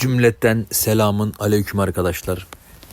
Cümletten selamın aleyküm arkadaşlar.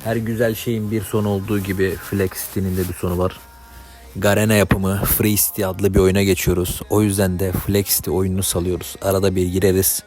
Her güzel şeyin bir sonu olduğu gibi Flex City'nin de bir sonu var. Garena yapımı Free adlı bir oyuna geçiyoruz. O yüzden de Flex City oyununu salıyoruz. Arada bir gireriz.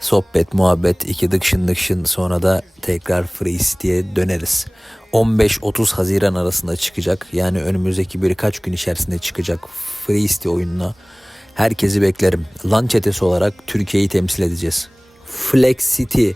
Sohbet, muhabbet, iki dıkşın dıkşın sonra da tekrar Free döneriz. 15-30 Haziran arasında çıkacak. Yani önümüzdeki birkaç gün içerisinde çıkacak Free City oyununa. Herkesi beklerim. Lan çetesi olarak Türkiye'yi temsil edeceğiz. Flex City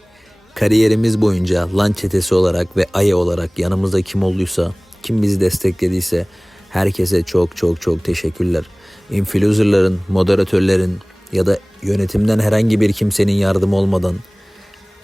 kariyerimiz boyunca lan çetesi olarak ve AYE olarak yanımızda kim olduysa, kim bizi desteklediyse herkese çok çok çok teşekkürler. Influencerların, moderatörlerin ya da yönetimden herhangi bir kimsenin yardımı olmadan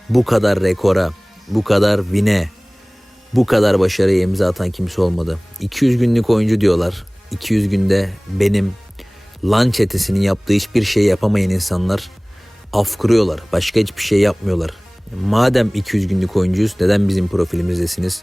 bu kadar rekora, bu kadar vine, bu kadar başarıya imza atan kimse olmadı. 200 günlük oyuncu diyorlar. 200 günde benim lan çetesinin yaptığı hiçbir şey yapamayan insanlar af kuruyorlar. Başka hiçbir şey yapmıyorlar. Madem 200 günlük oyuncuyuz neden bizim profilimizdesiniz?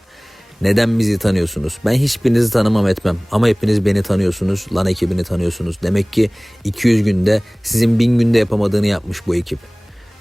Neden bizi tanıyorsunuz? Ben hiçbirinizi tanımam etmem ama hepiniz beni tanıyorsunuz. Lan ekibini tanıyorsunuz. Demek ki 200 günde sizin 1000 günde yapamadığını yapmış bu ekip.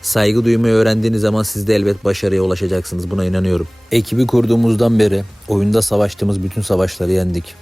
Saygı duymayı öğrendiğiniz zaman siz de elbet başarıya ulaşacaksınız. Buna inanıyorum. Ekibi kurduğumuzdan beri oyunda savaştığımız bütün savaşları yendik.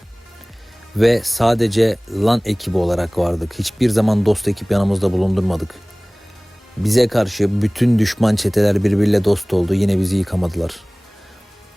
Ve sadece LAN ekibi olarak vardık. Hiçbir zaman dost ekip yanımızda bulundurmadık. Bize karşı bütün düşman çeteler birbiriyle dost oldu. Yine bizi yıkamadılar.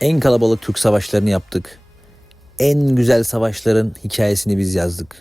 En kalabalık Türk savaşlarını yaptık. En güzel savaşların hikayesini biz yazdık.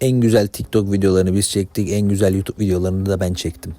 En güzel TikTok videolarını biz çektik. En güzel YouTube videolarını da ben çektim.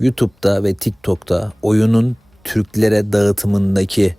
YouTube'da ve TikTok'ta oyunun Türklere dağıtımındaki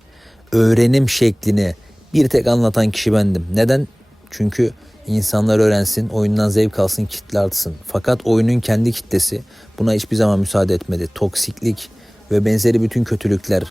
öğrenim şeklini bir tek anlatan kişi bendim. Neden? Çünkü insanlar öğrensin, oyundan zevk alsın, kitle artsın. Fakat oyunun kendi kitlesi buna hiçbir zaman müsaade etmedi. Toksiklik ve benzeri bütün kötülükler,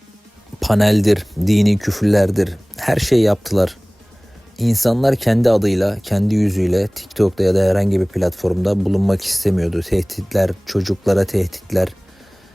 paneldir, dini küfürlerdir. Her şey yaptılar. İnsanlar kendi adıyla, kendi yüzüyle TikTok'ta ya da herhangi bir platformda bulunmak istemiyordu. Tehditler, çocuklara tehditler.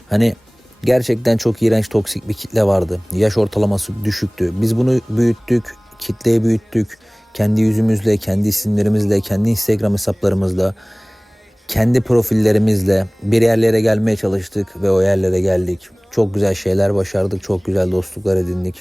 Hani gerçekten çok iğrenç toksik bir kitle vardı. Yaş ortalaması düşüktü. Biz bunu büyüttük, kitleyi büyüttük. Kendi yüzümüzle, kendi isimlerimizle, kendi Instagram hesaplarımızla, kendi profillerimizle bir yerlere gelmeye çalıştık ve o yerlere geldik. Çok güzel şeyler başardık, çok güzel dostluklar edindik.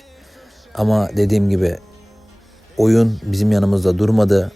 Ama dediğim gibi oyun bizim yanımızda durmadı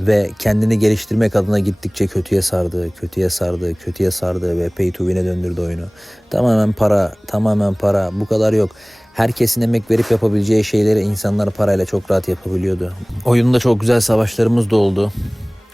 ve kendini geliştirmek adına gittikçe kötüye sardı, kötüye sardı, kötüye sardı ve pay to win'e döndürdü oyunu. Tamamen para, tamamen para. Bu kadar yok. Herkesin emek verip yapabileceği şeyleri insanlar parayla çok rahat yapabiliyordu. Oyunda çok güzel savaşlarımız da oldu.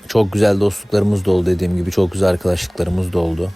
Çok güzel dostluklarımız da oldu dediğim gibi. Çok güzel arkadaşlıklarımız da oldu.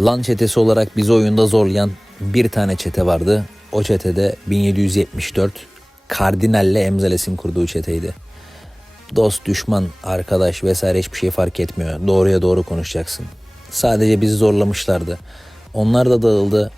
LAN çetesi olarak bizi oyunda zorlayan bir tane çete vardı. O çetede 1774 Kardinal'le Emzales'in kurduğu çeteydi. Dost, düşman, arkadaş vesaire hiçbir şey fark etmiyor. Doğruya doğru konuşacaksın. Sadece bizi zorlamışlardı. Onlar da dağıldı.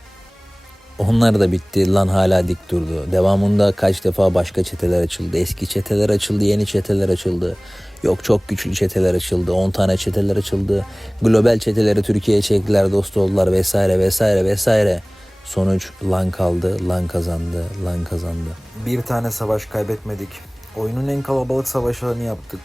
Onlar da bitti. Lan hala dik durdu. Devamında kaç defa başka çeteler açıldı. Eski çeteler açıldı, yeni çeteler açıldı. Yok çok güçlü çeteler açıldı. 10 tane çeteler açıldı. Global çeteleri Türkiye'ye çektiler, dost oldular vesaire vesaire vesaire. Sonuç lan kaldı, lan kazandı, lan kazandı. Bir tane savaş kaybetmedik. Oyunun en kalabalık savaşlarını yaptık.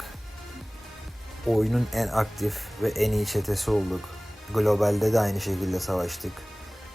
Oyunun en aktif ve en iyi çetesi olduk. Globalde de aynı şekilde savaştık.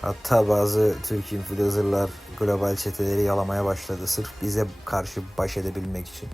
Hatta bazı Türk influencerlar global çeteleri yalamaya başladı sırf bize karşı baş edebilmek için.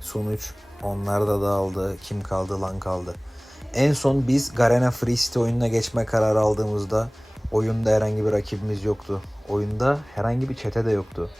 Sonuç onlar da dağıldı. Kim kaldı lan kaldı. En son biz Garena Free City oyununa geçme kararı aldığımızda oyunda herhangi bir rakibimiz yoktu. Oyunda herhangi bir çete de yoktu.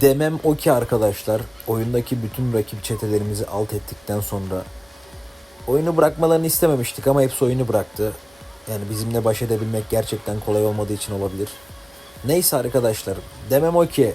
Demem o ki arkadaşlar oyundaki bütün rakip çetelerimizi alt ettikten sonra oyunu bırakmalarını istememiştik ama hepsi oyunu bıraktı. Yani bizimle baş edebilmek gerçekten kolay olmadığı için olabilir. Neyse arkadaşlar demem o ki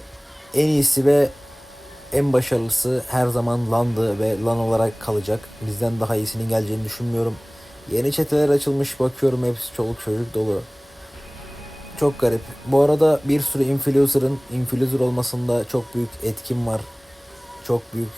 en iyisi ve en başarılısı her zaman LAN'dı ve LAN olarak kalacak. Bizden daha iyisinin geleceğini düşünmüyorum. Yeni çeteler açılmış bakıyorum hepsi çoluk çocuk dolu. Çok garip. Bu arada bir sürü influencer'ın influencer olmasında çok büyük etkim var. Çok büyük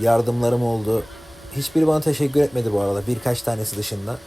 yardımlarım oldu. Hiçbiri bana teşekkür etmedi bu arada birkaç tanesi dışında.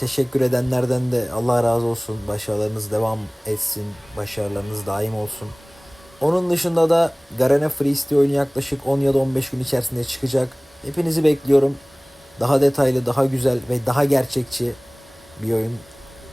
Teşekkür edenlerden de Allah razı olsun. Başarılarınız devam etsin. Başarılarınız daim olsun. Onun dışında da Garena Free City oyunu yaklaşık 10 ya da 15 gün içerisinde çıkacak. Hepinizi bekliyorum. Daha detaylı, daha güzel ve daha gerçekçi bir oyun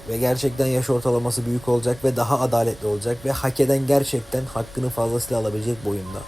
ve gerçekten yaş ortalaması büyük olacak ve daha adaletli olacak ve hak eden gerçekten hakkını fazlasıyla alabilecek boyunda.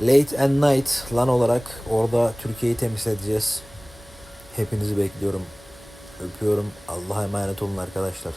Late and Night lan olarak orada Türkiye'yi temsil edeceğiz. Hepinizi bekliyorum. Öpüyorum. Allah'a emanet olun arkadaşlar.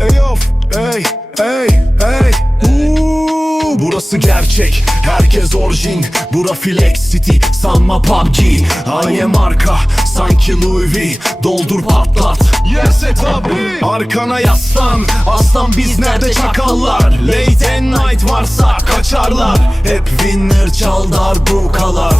Ey of, ey, ey, ey. Uuu, Burası gerçek, herkes orijin. Bura Flex City, sanma PUBG Aye marka, sanki Louis V. Doldur patlat, yerse tabi Arkana yaslan, aslan biz nerede çakallar? Late and night varsa kaçarlar. Hep winner çal darbukalar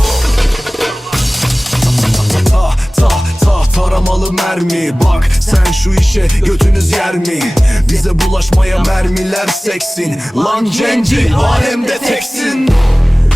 Ta ta ta taramalı mermi. Bak sen şu işe götünüz yer mi? Bize bulaşmaya mermiler seksin. Lan cenci alemde teksin.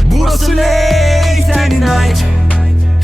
Burası late night.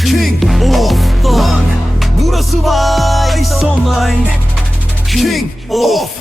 King of Lan Burası Vice Online King of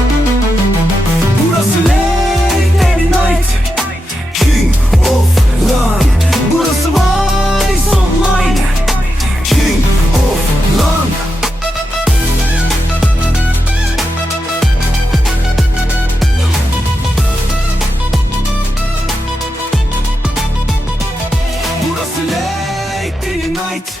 night.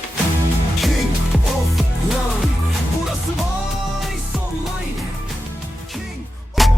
King of Lan Burası Vice Online King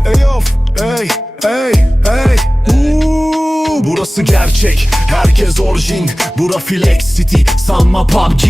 Ey of, ey, ey, ey. Uuu, Burası gerçek, herkes orijin. Bura Flex City, sanma PUBG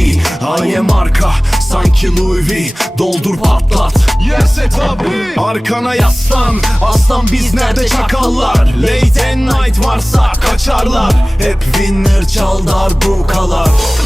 Aye marka, sanki Louis V. Doldur patlat, yerse tabi Arkana yaslan, aslan biz nerede çakallar? Late and night varsa kaçarlar. Hep winner çal darbukalar Ta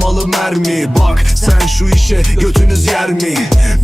taramalı mermi. Bak sen şu işe götünüz yer mi?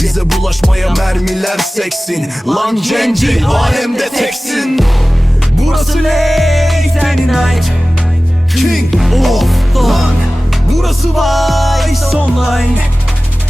Bize bulaşmaya mermiler seksin. Lan cenci alemde teksin. Burası late night. King of Lan Burası Vice Online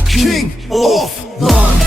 King of Lan